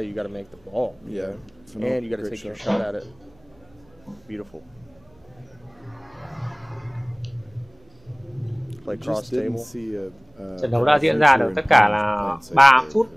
play. You got to make the ball. Yeah. and you got to take your shot. shot at it. Beautiful. Play cross table. see a, uh, Trận đấu đã diễn ra được tất cả là 3 phút,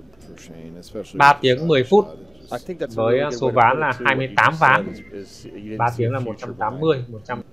3 tiếng 10 phút. I think that's a Với số ván là too, what you 28 just ván. said is- is you didn't 3 see tiếng là future 180, behind. 100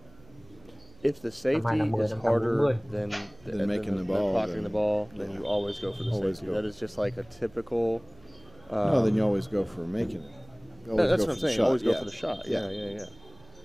If the safety là 10, is 540. harder than, Than than, making the than ball, pocketing then- the ball, then you always go for the Always safety. go. That is just like a typical. No, um, then you always go for making it. Always that's what I'm the saying. shot, Always go yeah. for the shot. Yeah. Yeah, yeah, yeah.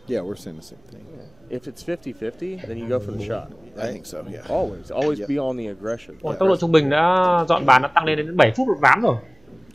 Yeah, we're saying the same thing. If it's 50-50, then you go for the shot. I think so. Yeah. Always, always Yep. be on the aggression. Còn tốc độ trung bình đã dọn bàn đã tăng lên đến 7 phút một ván rồi.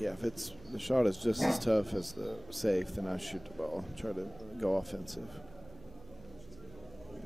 Yeah, if it's the shot is just as tough as the safe, then I shoot the ball. Try to go offensive.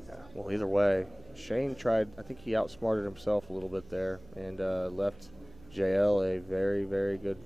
Yeah, Well, either way, Shane tried. I think he outsmarted himself a little bit there and uh, left JL a very, very good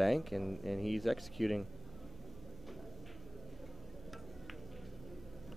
bank, and, and he's executing.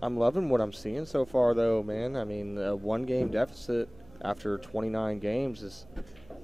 I'm loving what I'm seeing so far, though, man. I mean, a one game deficit after 29 games is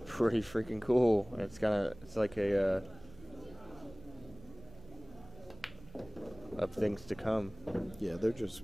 pretty freaking cool. It's kind of it's like a uh, of things to come. Yeah, they're just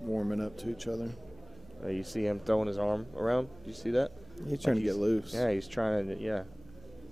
warming up to each other. Uh, you see him throwing his arm around. Do you see that? He's trying Like to get loose. Yeah, he's trying to. Yeah,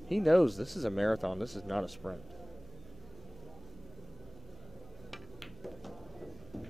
he knows this is a marathon. This is not a sprint.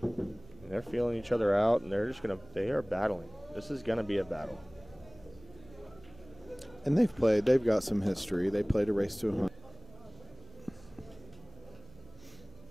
And they're feeling each other out, and they're just gonna. They are battling. This is gonna be a battle. And they've played. They've got some history. They played a race to a hundred.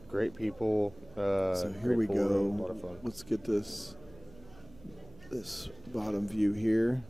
Great people. Uh, so here we go. A lot of fun. Let's get this this bottom view here.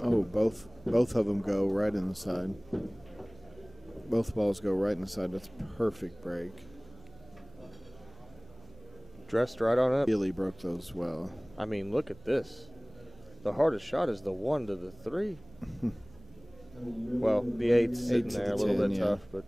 Oh, both both of them go right in the side. Both balls go right in the side. That's perfect break. Dressed right on up. Billy broke those well. I mean, look at this. The hardest shot is the one to the three. well, the eight's sitting Eight there the a little 10, bit yeah. tough, but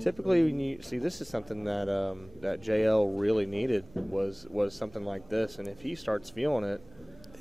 typically when you see this is something that um, that JL really needed was was something like this, and if he starts feeling it,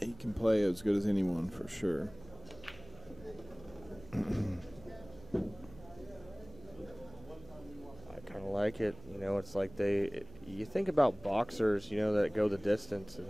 He can play as good as anyone for sure. I kind of like it. You know, it's like they. You think about boxers, you know, that go the distance, and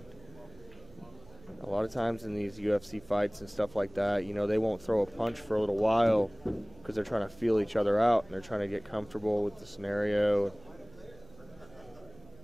a lot of times in these UFC fights and stuff like that, you know, they won't throw a punch for a little while because they're trying to feel each other out and they're trying to get comfortable with the scenario.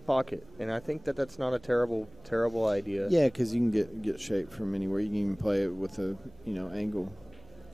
Pocket, and I think that that's not a terrible, terrible idea. Yeah, because you can get get shape from anywhere. You can even play it with a you know angle.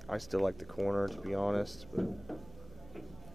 I still like the corner, to be honest, but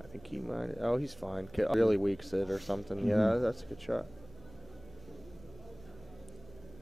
I think he might. Oh, he's fine. Really weaks it or something. Yeah, Mhm. that's a good shot.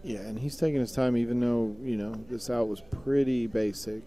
Yeah, and he's taking his time, even though you know this out was pretty basic.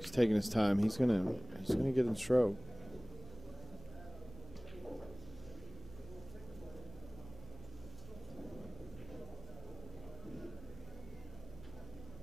He's taking his time. He's gonna he's gonna get in stroke.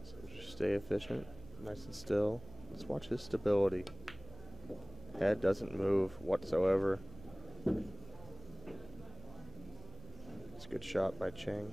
So just stay efficient, nice and still. Let's watch his stability. Head doesn't move whatsoever. It's a good shot by Chang.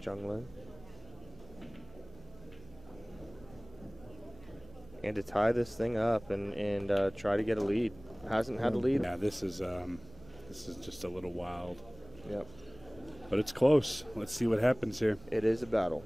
Jung Lin. And to tie this thing up and, and uh, try to get a lead. Hasn't had a lead. Yeah, this is um, this is just a little wild, Yep. but it's close. Let's see what happens here. It is a battle.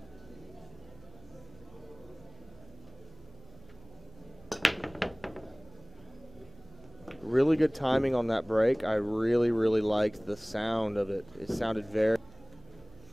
Really good timing on that break. I really, really liked the sound of it. It sounded very.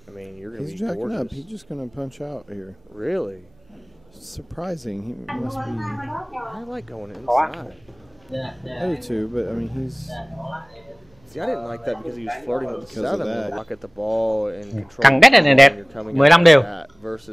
I mean, you're gonna He's be jacking gorgeous. up. He's just gonna punch out here. Really? Surprising. He must be. I like going Có inside. I do too, but I mean he's. See, I didn't like that because he was flirting with the seven. that. Look at the ball and control. Thằng Dead này ball đẹp. when you're coming 15 out đều.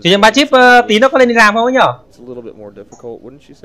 Thì ba chip ờ, tí nó có lên đi làm không ấy nhở?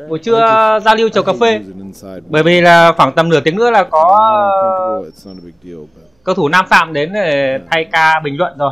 Buổi trưa giao lưu chầu cà phê. Bởi vì là khoảng tầm nửa tiếng nữa là có cầu thủ Nam Phạm đến để thay ca bình luận rồi.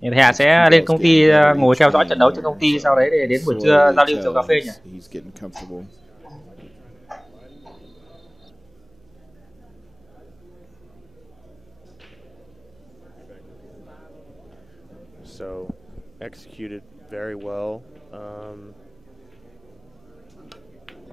Thì thầy Hạ sẽ lên công ty ờ, ngồi theo dõi trận đấu trên công ty sau đấy để đến buổi trưa giao lưu chầu cà phê tells nhỉ? So executed very well. Um,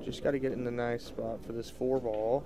just got to get in the nice spot for this four ball.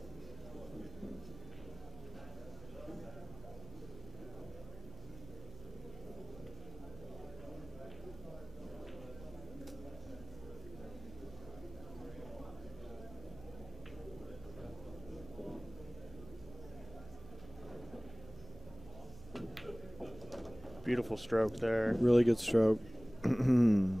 Beautiful stroke there. Really good stroke. nice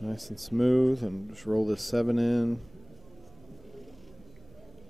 and smooth, and just roll this seven in.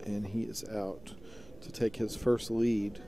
And he is out to take his first lead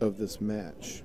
of this match.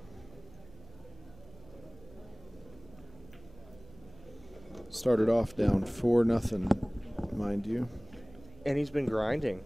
Started off down four nothing, mind you. And he's been grinding,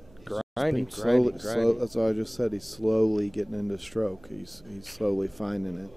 grinding, grinding, slowly- grinding. slow- that's what I just said. He's slowly getting into stroke. He's he's slowly finding it,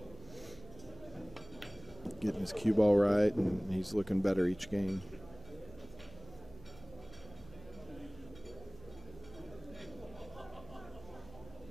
getting his cue ball right, and he's looking better each game.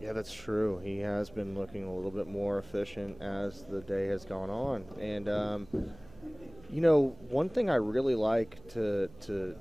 Yeah, that's true. He has been looking a little bit more efficient as the day has gone on, and um, you know, one thing I really like to to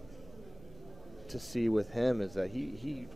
to see with him is that he he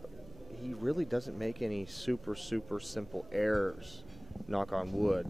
he really doesn't make any super super simple errors. Knock on wood.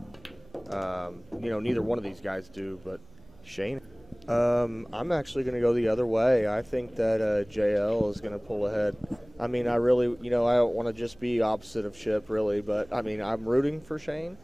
Um, you know, neither one of these guys do, but Shane. Um, I'm actually going to go the other way. I think that uh, JL is going to pull ahead. I mean, I really, you know, I don't want to just be opposite of Chip, really, but I mean, I'm rooting for Shane.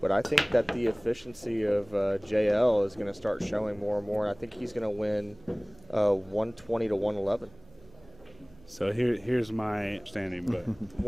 But I think that the efficiency of uh, JL is going to start showing more and more. And I think he's going to win uh, 120 to 111.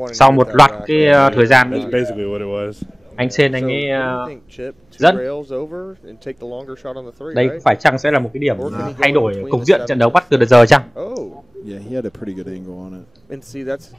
Sau một loạt back cái uh, thời gian that's basically what it was. anh Sen anh ấy uh, think, Chip? Two dẫn. rails over and take the longer shot on the three, đây right? phải chăng sẽ là một cái điểm Or can he uh, go thay đổi between cục the diện trận đấu bắt từ giờ chăng? Oh, Yeah, he had a pretty good angle on it. and see, that's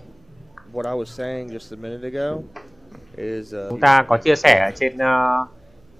what I was saying just a minute ago. Is uh, Chúng ta có chia sẻ ở trên uh,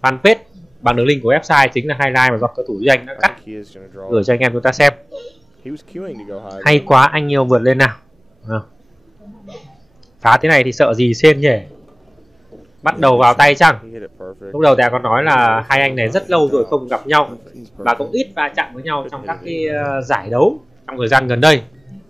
fanpage bằng đường link của website chính là highlight mà do cầu thủ Duy Anh đã cắt gửi cho anh em chúng ta xem. Hay quá anh yêu vượt lên nào. Ờ. Phá thế này thì sợ gì Sen nhỉ? Bắt đầu vào tay chăng? Lúc đầu ta có nói là hai anh này rất lâu rồi không gặp nhau và cũng ít va chạm với nhau trong các cái ờ, giải đấu trong thời gian gần đây.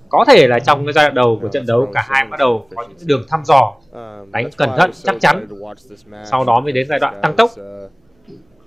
Có thể là trong cái giai đoạn đầu của trận đấu cả hai bắt đầu có những đường thăm dò Um, Đánh cẩn thận, chắc chắn. Sau đó mới đến giai đoạn tăng tốc.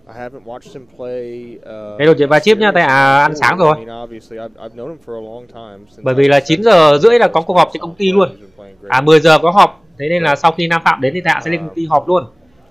Uh, I haven't watched him play. Đây đồ chuyện và chip nhá, tại à, ăn sáng rồi. I mean, obviously, I've, I've known him for a long time. since Bởi vì là was 9 giờ rưỡi là có cuộc họp trên công ty luôn. À 10 giờ có họp. Thế nên là sau khi Nam Phạm đến thì Tạ sẽ lên công ty họp luôn.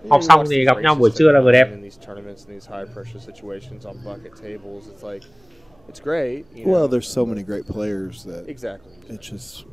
Họp xong thì gặp nhau buổi trưa là vừa đẹp. it's great. You know, Well, there's so many great players that exactly. it's just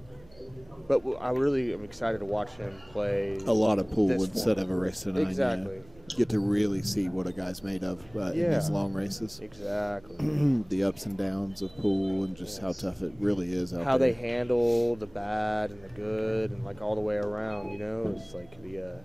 But I really am excited to watch him play. a lot of pool instead form. of a race tonight. Exactly. Get to really see what a guy's made of uh, in Yeah. these long races. Exactly. the ups and downs of pool and just how tough it really is out How they handle the bad and the good and like all the way around, you know, it's like the uh,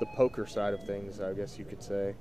the poker side of things, I guess you could say.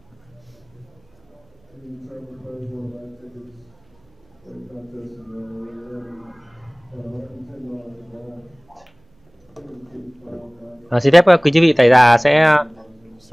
À, xin phép quý vị tài già sẽ So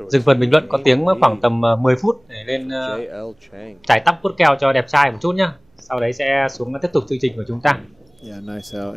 dừng phần bình luận có tiếng khoảng tầm ờ, 10 phút để lên ờ, Chang. chải tóc vuốt keo cho đẹp trai một chút nhá. Sau đấy sẽ xuống tiếp tục chương trình của chúng ta.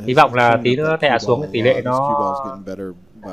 Hy vọng là tí nữa that xuống tỷ lệ nó-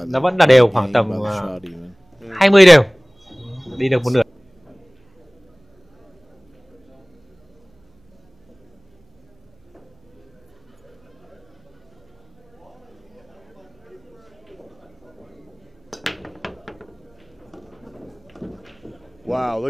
nó vẫn là đều khoảng tầm, by the ờ, shot even. 20 đều. Đi được một nửa.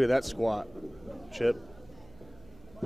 Look at that squat, Chip.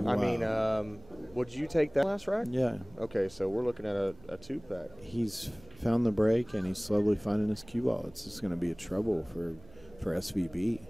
I mean, um, would you take that last rack? Yeah, Okay, so we're looking at a, a two pack. he's found the break and he's slowly finding his cue ball. It's just going to be a trouble for for SVB.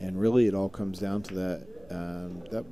And really, it all comes down to that um, that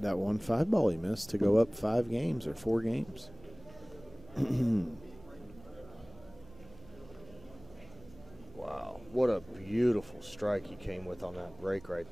that one five ball he missed to go up five games or four games. what a beautiful strike he came with on that break right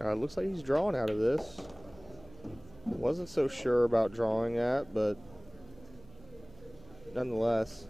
Uh, looks like he's drawing out of this. Wasn't so sure about drawing that, but nonetheless.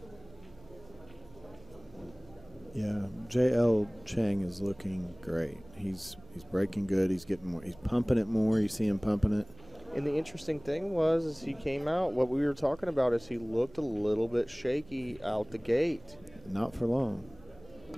Yeah, JL Chang is looking great. He's he's breaking good. He's getting more. He's pumping it more. You see him pumping it. And the interesting thing was, as he came out, what we were talking about is he looked a little bit shaky out the gate. Not for long.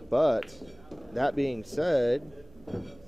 But that being said,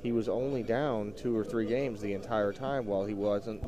he was only down two or three games the entire time while he wasn't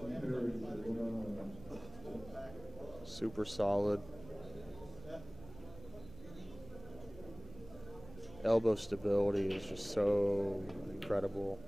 super solid. Elbow stability is just so incredible.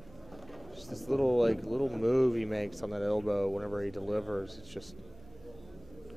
Just this little like little move he makes on that elbow whenever he delivers, it's just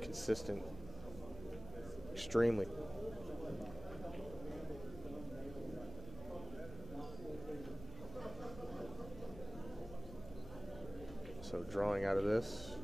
consistent. Extremely. So drawing out of this,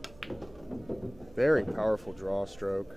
very powerful draw stroke.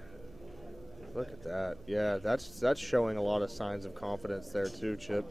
Look at that. Yeah, that's that's showing a lot of signs of confidence there too, Chip.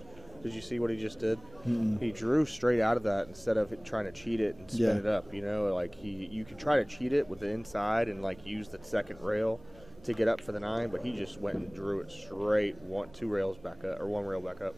Did you see what he just did? Mm-mm. He drew straight out of that instead of trying to cheat it and spin Yeah. it up. You know, like he you can try to cheat it with the inside and like use the second rail to get up for the nine, but he just went and drew it straight one two rails back up or one rail back up.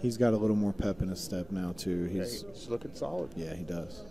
He's got a little more pep in his step now too. Yeah, He's he's looking solid. yeah, he does.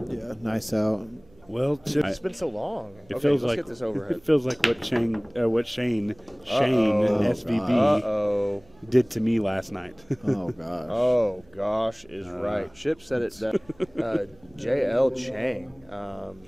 Yeah, nice out. Well, Chip, It's been so long. it okay, feels let's like get this overhead. it feels like what Shane, uh, what Shane, Shane Uh-oh. SVB Uh oh. did to me last night. Oh gosh. Oh gosh, is Uh, right. Chip said it. That, uh, J.L. Chang. Um,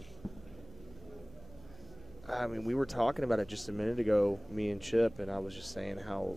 I mean, we were talking about it just a minute ago, me and Chip, and I was just saying how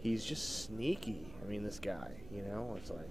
he's just sneaky. I mean, this guy, you know, it's like,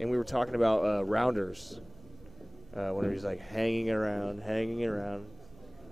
and we were talking about uh, rounders. Uh, whenever he's like hanging around, hanging around,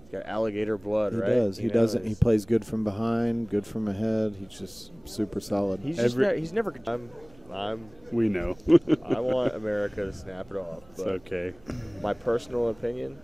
he's got alligator blood, He right? does. You He know, doesn't. He plays good from behind, good from ahead. He's just super solid. He's just Every- ne- he's never. I'm. I'm. we know. I want America to snap it off. it's okay. my personal opinion,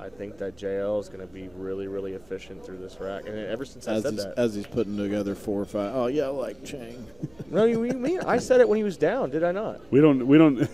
I think that JL is going to be really, really efficient through this rack. And ever since I as said he's, that, as he's putting together four or five. Oh yeah, I like Chang. no, you, you mean I said it when he was down? Did I not? We don't. We don't.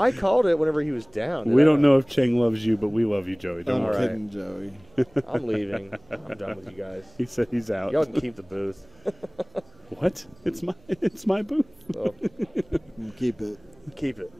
I called it whenever he was down. we don't not? know if Cheng loves you, but we love you, Joey. Don't I'm All worry. right. kidding, Joey. I'm leaving. I'm done with you guys. He said he's out. Y'all can keep the booth. what? It's my. It's my booth. So Keep it. keep it.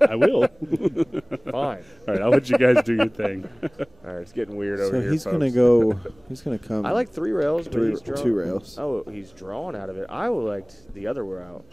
I, I will. Fine. All right, I'll let you guys do your thing. All right, it's getting weird over So here. he's gonna go. He's gonna come. I like three rails, but he's drawn, two rails. Oh, he's drawn out of it. I would liked the other route.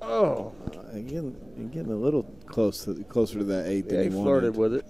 Oh, Uh, again, you're getting a little close to closer to that eight yeah, than he he flirted wanted. with it.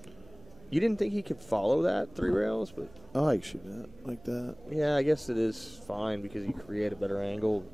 You didn't think he could follow that three rails, but I like shooting it like that. yeah, I guess it is fine because you create a better angle.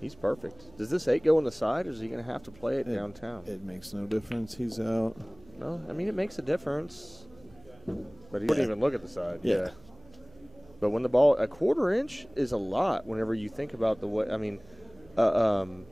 He's perfect. Does this eight go on the side, or is he going to have to play it, It- downtown? It makes no difference. He's out. no, I mean it makes a difference. But he Yeah. wouldn't even look at the side. Yeah. But when the ball, a quarter inch is a lot. Whenever you think about the way, I mean, uh, um,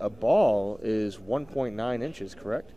a ball is 1.9 inches, correct?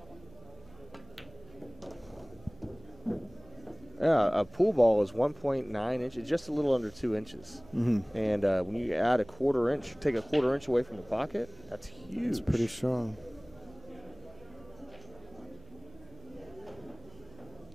Yeah, a pool ball is 1.9 inches, just a little under two inches. hmm And uh, when you add a quarter inch, take a quarter inch away from the pocket, that's huge. It's pretty strong.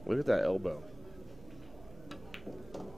Look at that elbow.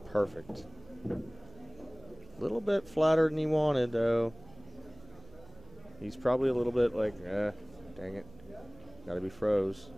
Perfect. A little bit flatter than he wanted, though. He's probably a little bit like, eh, dang it, got to be froze.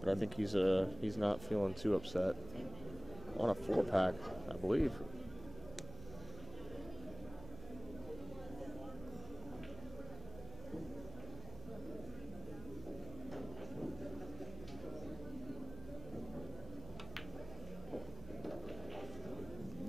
But I think he's uh he's not feeling too upset. On a four pack, I believe.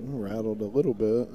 Rattled a little bit.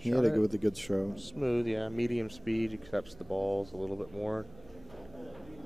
He had to go with a good stroke. Smooth, yeah. Medium speed accepts the balls a little bit more.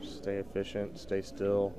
Stay efficient, stay still.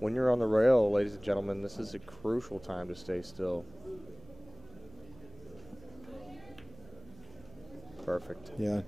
When you're on the rail, ladies and gentlemen, this is a crucial time to stay still. Perfect. Yeah.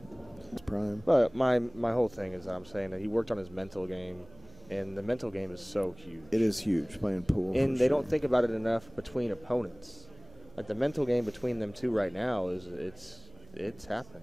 It's prime. But my my whole thing is I'm saying that he worked on his mental game, and the mental game is so huge. It is huge playing pool. and they sure. don't think about it enough between opponents. Like the mental game between them two right now is it's it's happening.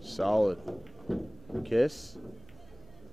Solid kiss.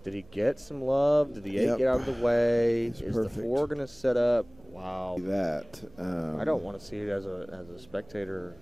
Did he get some love? Did the eight Yep. get out of the way? It's is perfect. the four gonna set up? Wow. that. Um, I don't want to see it as a as a spectator.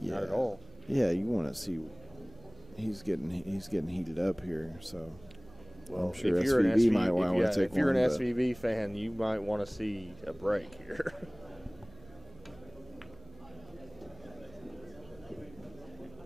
yeah. Not at all. Yeah, you want to see. He's getting he's getting heated up here. So Well, I'm sure if you're an SVB SV, might if, want yeah, to take if you're one. but- SVB fan, you might want to see a break here.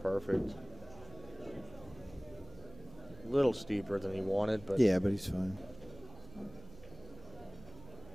Perfect. A little steeper than he wanted, but yeah, but he's fine.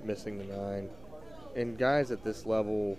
missing the nine. And guys at this level,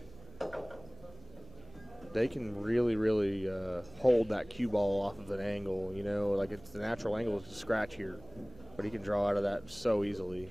they can really, really uh, hold that cue ball off of an angle. You know, like it's the natural angle is to scratch here, but he can draw out of that so easily.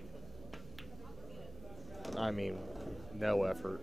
I mean, no effort.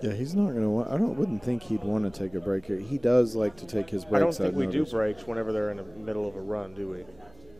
Yeah, he's not gonna. Want, I don't. Wouldn't think he'd want to take a break here. He does like to take his breaks. I don't think I've we do breaks whenever they're in the middle of a run, do we?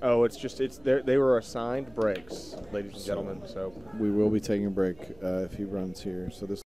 Oh, it's just it's they're- they were assigned breaks, ladies and So- gentlemen. So We will be taking a break uh, if he runs here. So this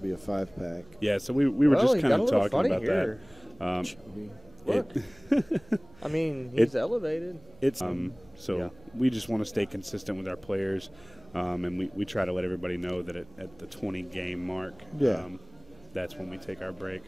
will be a five pack. Yeah, so we, we were Well, just kind of talking funny about here. that. Um, Look. it- I mean, he's It- elevated. It's um, so Yeah. we just want to stay consistent with our players, um, and we, we try to let everybody know that at, at the 20 game mark, Yeah. um, that's when we take our break.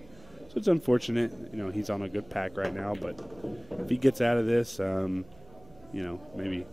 So it's unfortunate, you know, he's on a good pack right now, but if he gets out of this, um, you know, maybe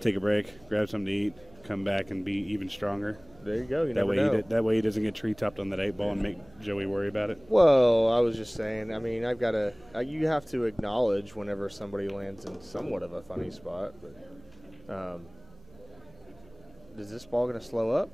take a break, grab something to eat, come back and be even stronger. There you go. You that never way, know. he that way he doesn't get tree topped on that eight ball and make Joey worry about it. Well, I was just saying. I mean, I've got to. You have to acknowledge whenever somebody lands in somewhat of a funny spot. But um, is this ball going to slow up?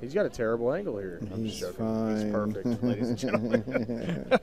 He's got a terrible angle here. I'm He's just joking. fine. He's perfect, ladies and gentlemen.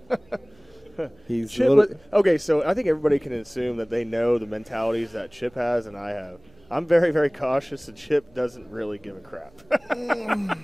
He's Chip, little, okay, so I think everybody can assume that they know the mentalities that Chip has and I have. I'm very, very cautious, and Chip doesn't really give a crap.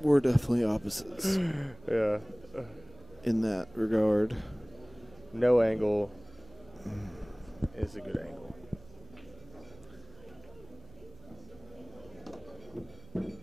we're definitely opposites yeah. in that regard. No angle is a good angle.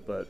But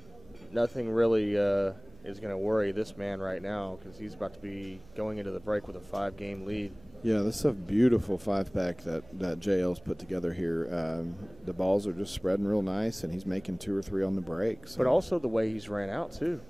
nothing really uh, is going to worry this man right now because he's about to be going into the break with a five game lead. Yeah, this is a beautiful five pack that that JL's put together here. Um, the balls are just spreading real nice, and he's making two or three on the break. So. But also the way he's ran out, too.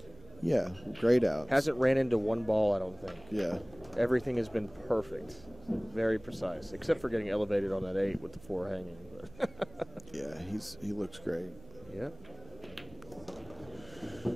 yeah, great out. Hasn't ran into one ball, I don't think. Yeah, Everything has been perfect, very precise, except for getting elevated on that eight with the four hanging. But yeah, he's he looks great. yeah.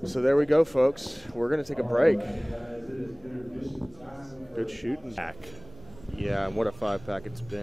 So there we go, folks. We're gonna take a break. Good shooting. Back.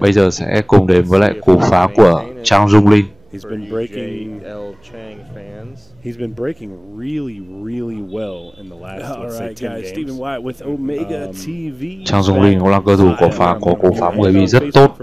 Bây giờ sẽ cùng đến với lại cú phá của Trang Dung Linh. He's been breaking. JL Chang fans. He's been breaking really, really well in the last. All let's say, right, 10 guys. games. Stephen White with Omega Um, TV. Trang Dung Linh cũng là cầu thủ có phá có cú phá 10 bị rất tốt,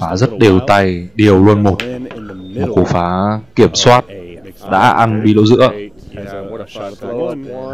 phá rất đều tay, đều luôn một. Một cú phá kiểm soát đã ăn bị lỗ giữa.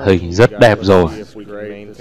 Hình rất đẹp rồi.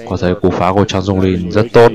Có thấy cú phá của Trang Dung Linh rất tốt.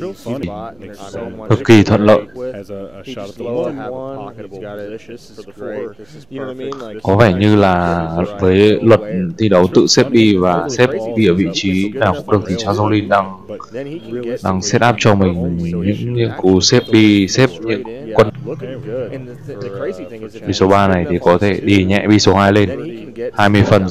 It's real funny. Cực kỳ thuận lợi. Has a, a He shot at just the loves to one. have a pocketable position. This is great. This is you know what I mean? Like Có vẻ như là với luật thi đấu tự xếp đi và xếp đi ở vị trí nào cũng được thì Trang Dung Linh đang But then he can get đang set up cho mình những những cú xếp đi xếp những quân looking good. And the, th- the crazy thing is if bi số 3 này thì có thể đi nhẹ bi số 2 lên then he can get 20 phần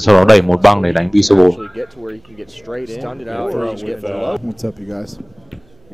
sau đó đẩy một băng để đánh bi số 4 actually get to where he can get straight in. Stunned it out Yeah, or he can get with, uh, below. What's up, you guys?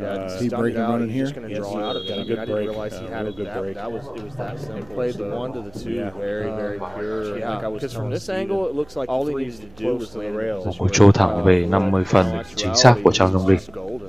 Yeah, Uh, stunned it breaking out, running he's here? just going to Yes, draw uh, out of it. got a I mean, good I didn't break, realize he uh, had it good that, break. that was it was that simple. He played so- the one to the two Yeah. very very pure. Yeah, like I was because from from this angle it looks like all he needs to do was close to the land rail. a một position cú trô where, thẳng uh, về 50 phần chính xác của Trang Dung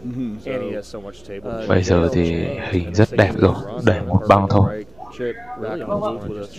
Mhm. He much table. Bây giờ thì hình rất đẹp rồi, đẩy một băng thôi.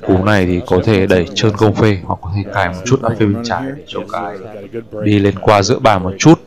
Cú này thì có thể đẩy trơn công phê hoặc có thể cài một chút ở phía bên trái để cho cái a đi lên qua giữa bàn một chút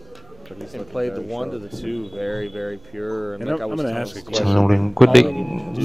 and played the one to the two very, very pure. And, And like I'm- I I'm was gonna telling ask a Steve, Trang question. Dung Linh quyết định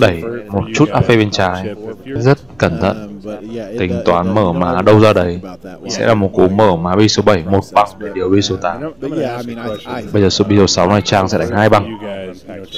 đẩy một chút áp phê bên trái, rất cẩn thận. Um, but yeah, it Tính does- toán it mở does- you má don't đâu ra have to đấy. think about that way. Sẽ là một cú mở má bi số 7 một bằng để điều bi số 8. But yeah, I mean, I, I Bây giờ số bi số 6 này Trang sẽ đánh hai bằng.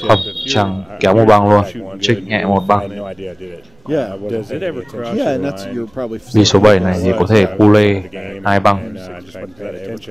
Không, Trang kéo một bằng luôn. Trích nhẹ một bằng. Yeah. Does it ever cross yeah, your and that's mind? you're probably Bi số 7 này thì có thể cu lê hai bằng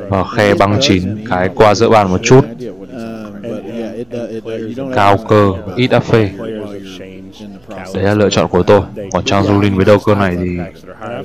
và khe băng chín cái qua giữa bàn một chút. Um, but yeah, it, do- it, do- you don't Cao have to cơ, think about ít that áp phê. while you're in the process. Đấy là lựa chọn của tôi. Còn Trang Du Linh với đầu cơ này thì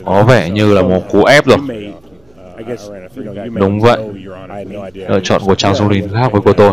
có vẻ như là một cú ép rồi. Đúng vậy. Lựa chọn của Trang Du Linh khác với của tôi.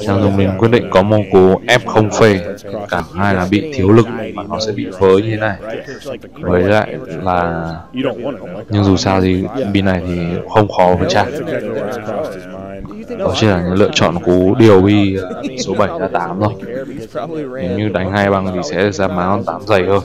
Trang Dung Linh quyết định có một cú ép không phê. Cả hai là bị thiếu lực mà nó sẽ bị vớ như thế này. Với lại là Nhưng dù sao thì bi này thì không khó với Trang Đó chỉ là những lựa chọn cú điều bi số 7 ra 8 thôi. Nếu như đánh hai băng thì sẽ ra má con 8 dày hơn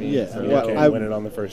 Yeah, well, I,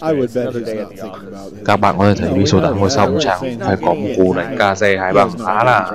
I would bet he's not thinking about Các bạn có thể thấy bi số 8 ngôi sao Trang phải có một cú đánh xe hai băng khá là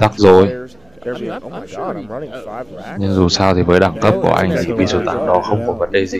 rắc rối Nhưng dù sao thì với đẳng cấp của anh thì bi số 8 đó không có vấn đề gì.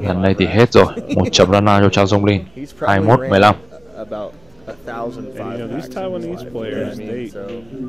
Lần này thì hết rồi. Một chấm run out cho Trang Dung Linh 21-15 About a thousand And, you know, these Taiwanese players, they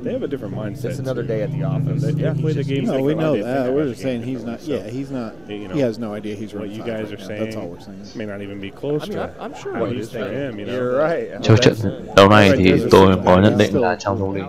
they have a different mindset. It's another day at the office. They, they Yeah, play the he's games. No, like we know lot. They think that. We're just saying he's not. Yeah, he's not. you know, He has no idea he's what you guys right are now. saying That's all we're saying. may not even be close I mean, to I- I'm sure what it he's for saying. him. You know, You're right. Trước trận đấu này thì tôi có nhận định là Trang Dung Linh